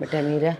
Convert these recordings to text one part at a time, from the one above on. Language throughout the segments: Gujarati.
બેટા મીરા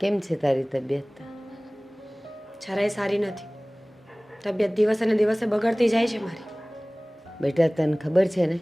કેમ છે તારી તબિયત? જરાય સારી નથી. તબિયત દિવસે ને દિવસે બગડતી જાય છે મારી. બેટા તને ખબર છે ને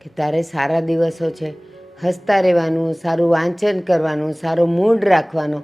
કે તારે સારા દિવસો છે. હસતા રહેવાનું સારું વાંચન કરવાનું સારો મૂડ રાખવાનો.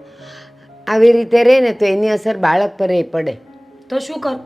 આવી રીતે રહે ને તો એની અસર બાળક પર એ પડે. તો શું કરું?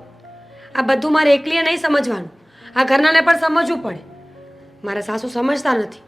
આ બધું મારે એકલીએ નહીં સમજવાનું. આ ઘરનાને પણ સમજવું પડે. મારા સાસુ સમજતા નથી.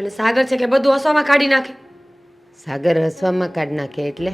અને સાગર છે કે બધું હસવામાં કાઢી નાખે. સાગર હસવામાં કાઢી નાખે એટલે?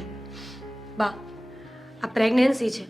બા આ પ્રેગ્નન્સી છે.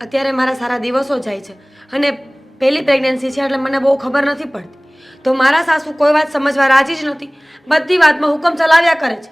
અત્યારે મારા સારા દિવસો જાય છે. અને પહેલી પ્રેગ્નન્સી છે એટલે મને બહુ ખબર નથી પડતી. તો મારા સાસુ કોઈ વાત સમજવા રાજી જ નથી. બધી વાતમાં હુકમ ચલાવ્યા કરે છે.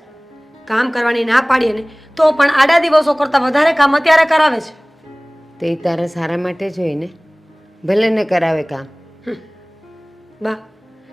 કામ કરવાની ના પાડીએ ને તો પણ આડા દિવસો કરતાં વધારે કામ અત્યારે કરાવે છે. તો એ તારા સારા માટે જોઈને ભલે ને કરાવે કામ. બા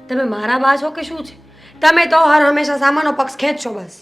તમે મારા બા છો કે શું છે? તમે તો હર હંમેશા સામાનો પક્ષ ખેંચશો બસ.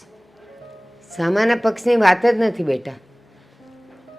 સામાના પક્ષની વાત જ નથી બેટા.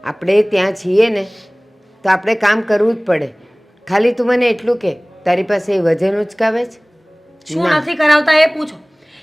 આપણે ત્યાં છીએ ને તો આપણે કામ કરવું જ પડે. ખાલી તું મને એટલું કે તારી પાસે એ વજન ઉચકાવે છે? શું નથી કરાવતા એ પૂછો.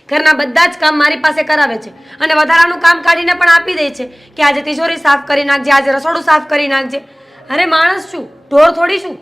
ઘરના બધા જ કામ મારી પાસે કરાવે છે અને વધારાનું કામ કાઢીને પણ આપી દે છે કે આજે તિજોરી સાફ કરી નાખજે આજે રસોડું સાફ કરી નાખજે. અરે માણસ શું ઢોર થોડી શું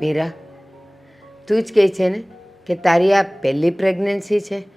મીરા તું જ કહે છે ને કે તારી આ પહેલી પ્રેગ્નન્સી છે?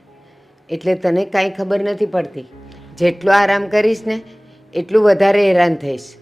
એટલે તને કાંઈ ખબર નથી પડતી. જેટલો આરામ કરીશ ને એટલું વધારે હેરાન થઈશ.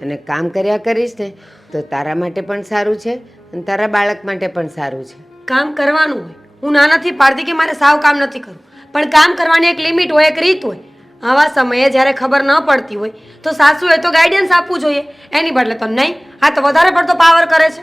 અને કામ કર્યા કરીશ ને તો તારા માટે પણ સારું છે અને તારા બાળક માટે પણ સારું છે. કામ કરવાનું હોય. હું ના નથી પાડતી કે મારે સાવ કામ નથી કરવું. પણ કામ કરવાની એક લિમિટ હોય એક રીત હોય. આવા સમયે જ્યારે ખબર ન પડતી હોય તો સાસુએ તો ગાઈડન્સ આપવું જોઈએ. એની બદલે તો નહીં. આ તો વધારે પડતો પાવર કરે છે.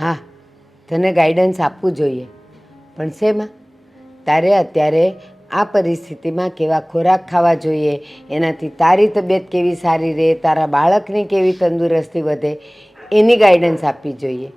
હા તને ગાઈડન્સ આપવું જોઈએ. પણ શેમાં તારે અત્યારે આ પરિસ્થિતિમાં કેવા ખોરાક ખાવા જોઈએ એનાથી તારી તબિયત કેવી સારી રહે તારા બાળકની કેવી તંદુરસ્તી વધે એની ગાઈડન્સ આપવી જોઈએ.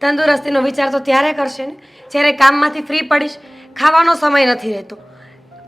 તંદુરસ્તીનો વિચાર તો ત્યારે કરશે ને જ્યારે કામમાંથી ફ્રી પડીશ ખાવાનો સમય નથી રહેતો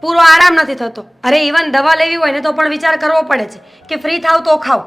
પૂરો આરામ નથી થતો. અરે ઇવન દવા લેવી હોય ને તો પણ વિચાર કરવો પડે છે કે ફ્રી થાવ તો ખાવ.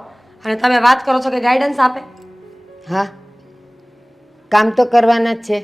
અને તમે વાત કરો છો કે ગાઈડન્સ આપે? હા. કામ તો કરવાના જ છે.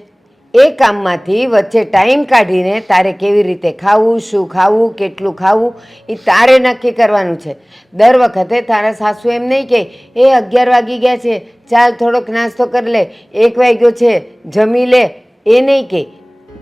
એ કામમાંથી વચ્ચે ટાઈમ કાઢીને તારે કેવી રીતે ખાવું શું ખાવું કેટલું ખાવું એ તારે નક્કી કરવાનું છે. દર વખતે તારા સાસુ એમ નહીં કે એ અગિયાર વાગી ગયા છે ચાલ થોડોક નાસ્તો કરી લે એક વાગ્યો છે જમી લે. એ નહીં કે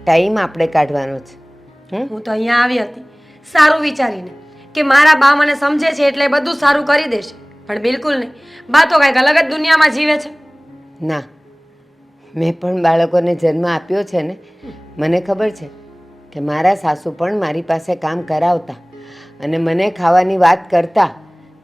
ટાઈમ આપણે કાઢવાનો છે. હું તો અહીંયા આવી હતી સારું વિચારીને કે મારા બા મને સમજે છે એટલે બધું સારું કરી દેશે. પણ બિલકુલ નહીં બા તો કાંઈક અલગ જ દુનિયામાં જીવે છે. ના મેં પણ બાળકોને જન્મ આપ્યો છે ને, મને ખબર છે કે મારા સાસુ પણ મારી પાસે કામ કરાવતા અને મને ખાવાની વાત કરતા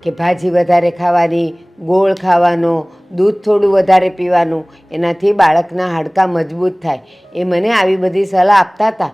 કે ભાજી વધારે ખાવાની, ગોળ ખાવાનો, દૂધ થોડું વધારે પીવાનું, એનાથી બાળકના હાડકાં મજબૂત થાય. એ મને આવી બધી સલાહ આપતા હતા.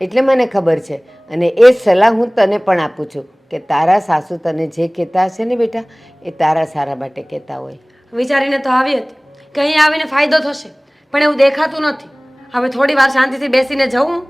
એટલે મને ખબર છે. અને એ સલાહ હું તને પણ આપું છું કે તારા સાસુ તને જે કહેતા હશે ને બેટા, એ તારા સારા માટે કહેતા હોય. વિચારીને તો આવી હતી. કે અહીંયા આવીને ફાયદો થશે. પણ એવું દેખાતું નથી. હવે થોડી વાર શાંતિથી બેસીને જવું.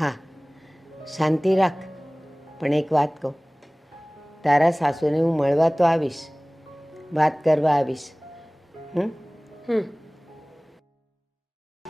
હા શાંતિ રાખ. પણ એક વાત કહું. તારા સાસુને હું મળવા તો આવીશ. વાત કરવા આવીશ. હમ? હમ.